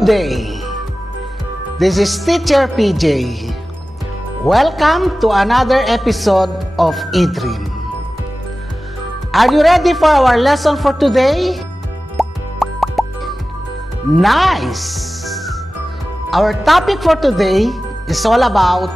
Good day. This is Teacher PJ. Welcome to another episode of eDream. Are you ready for our lesson for today? Nice! Our topic for today is all about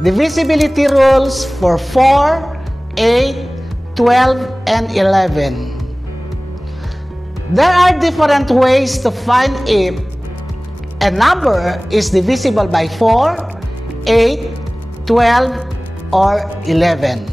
divisibility rules for 4, 8, 12, and 11. There are different ways to find if a number is divisible by 4, 8, 12, or 11.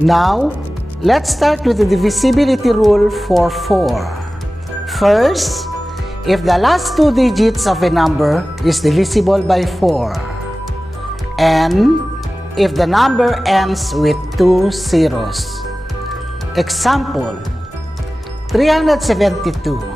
Now, let's start with the divisibility rule for 4. First, if the last two digits of a number is divisible by 4, and if the number ends with two zeros. Example, 372.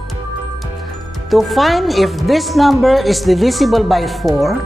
To find if this number is divisible by 4,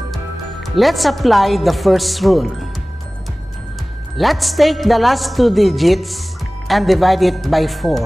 let's apply the first rule. Let's take the last two digits and divide it by 4.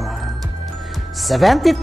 72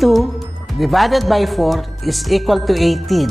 divided by 4 is equal to 18.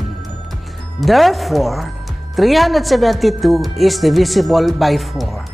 Therefore, 372 is divisible by 4.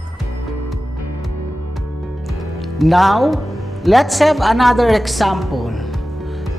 Now, let's have another example.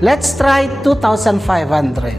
Let's try 2,500.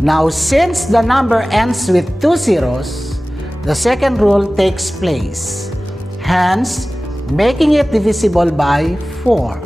Now, since the number ends with two zeros, the second rule takes place, hence making it divisible by 4.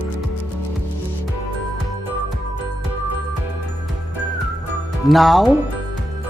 Now,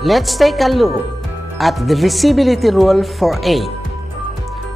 let's take a look at the divisibility rule for 8.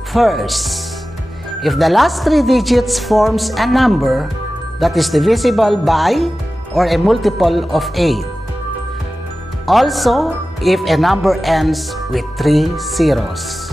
First, if the last three digits forms a number that is divisible by or a multiple of 8. Also, if a number ends with three zeros.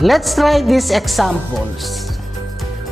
Let's try these examples.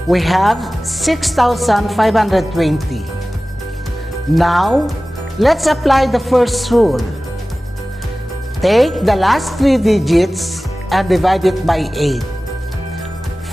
We have 6,520. Now, let's apply the first rule. Take the last three digits and divide it by 8.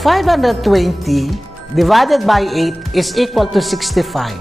520 divided by 8 is equal to 65,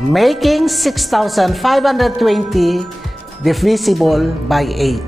making 6,520 divisible by 8.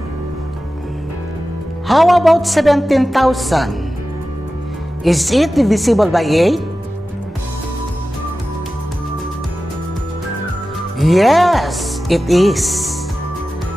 How about 17,000? Is it divisible by 8? Yes, it is.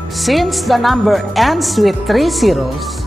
Since the number ends with three zeros,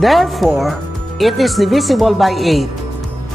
therefore, it is divisible by 8,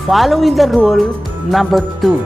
following the rule number 2.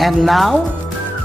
And now,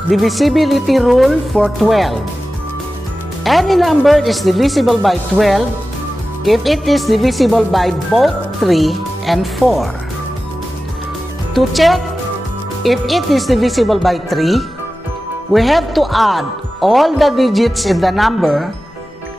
divisibility rule for 12. Any number is divisible by 12 if it is divisible by both 3 and 4. To check if it is divisible by 3, we have to add all the digits in the number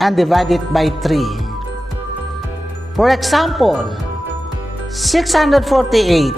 and divide it by 3. For example, 648.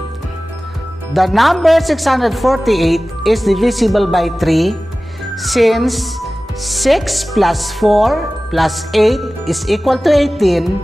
The number 648 is divisible by 3 since 6 plus 4 plus 8 is equal to 18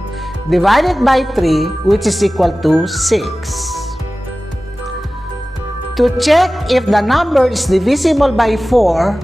divided by 3 which is equal to 6. To check if the number is divisible by 4,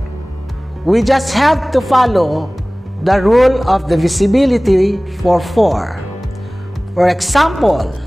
we just have to follow the rule of divisibility for 4. For example,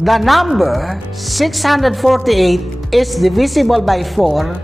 the number 648 is divisible by 4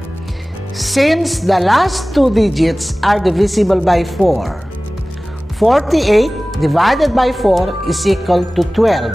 since the last two digits are divisible by 4. 48 divided by 4 is equal to 12.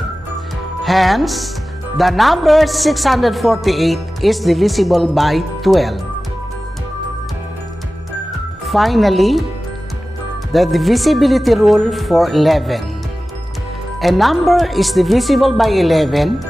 Hence, the number 648 is divisible by 12. Finally, the divisibility rule for 11. A number is divisible by 11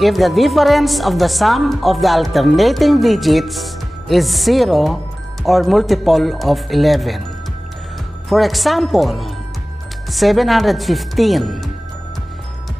if the difference of the sum of the alternating digits is 0 or multiple of 11. For example, 715.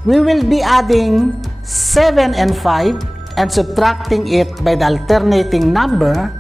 We will be adding 7 and 5 and subtracting it by the alternating number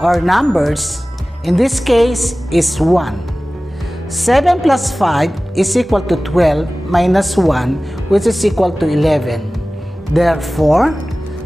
or numbers, in this case is 1. 7 plus 5 is equal to 12 minus 1 which is equal to 11. Therefore,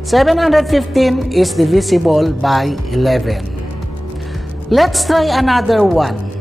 715 is divisible by 11. Let's try another one.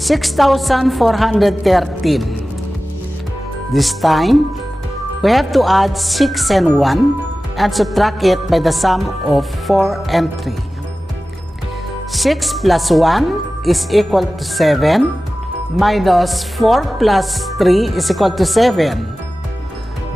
6,413. This time, we have to add 6 and 1 and subtract it by the sum of 4 and 3. 6 plus 1 is equal to 7 minus 4 plus 3 is equal to 7.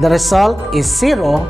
The result is 0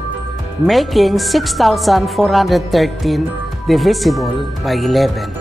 making 6,413 divisible by 11.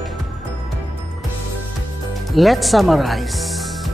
Let's summarize.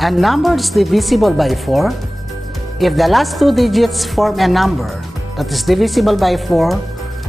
A number is divisible by 4 if the last two digits form a number that is divisible by 4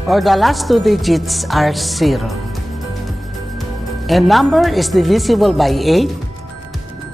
or the last two digits are 0. A number is divisible by 8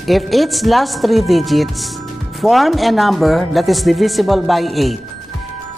if its last three digits form a number that is divisible by 8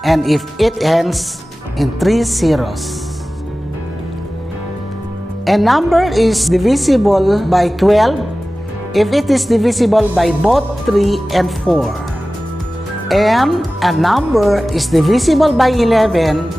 and if it ends in three zeros. A number is divisible by 12 if it is divisible by both 3 and 4. And a number is divisible by 11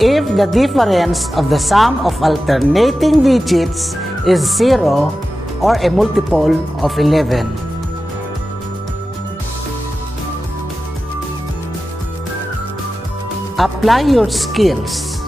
if the difference of the sum of alternating digits is 0 or a multiple of 11. Apply your skills.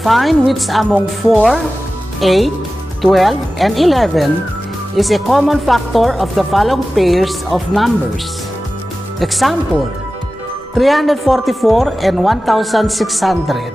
Find which among 4, 8, 12, and 11 is a common factor of the following pairs of numbers. Example, 344 and 1600.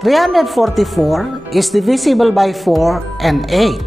344 is divisible by 4 and 8.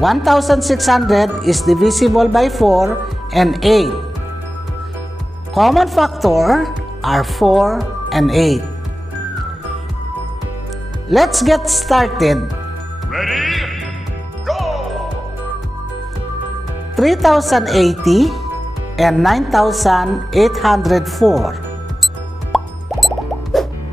1600 is divisible by 4 and 8. Common factor are 4 and 8. Let's get started. Ready? Go! 3080 and 9804.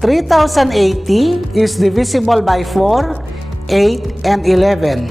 Three thousand eighty is divisible by four, eight, and eleven.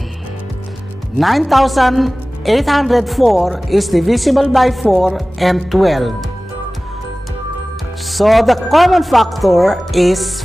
Nine thousand 804 is divisible by 4 and 12. So the common factor is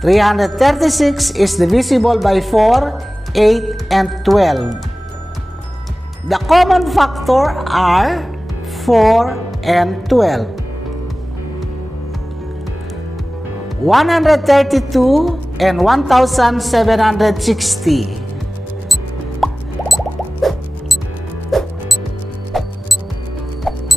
336 is divisible by 4, 8, and 12. The common factor are 4 and 12. 132 and 1760.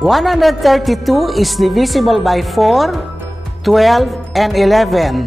132 is divisible by 4, 12, and 11.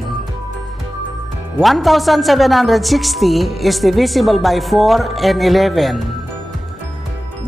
1760 is divisible by 4 and 11.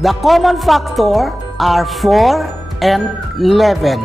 The common factor are 4 and 11.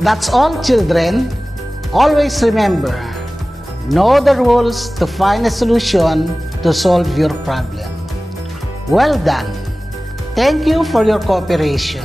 That's all children. Always remember, Know the rules to find a solution to solve your problem. Well done. Thank you for your cooperation.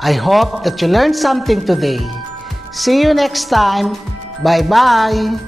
I hope that you learned something today. See you next time. Bye-bye.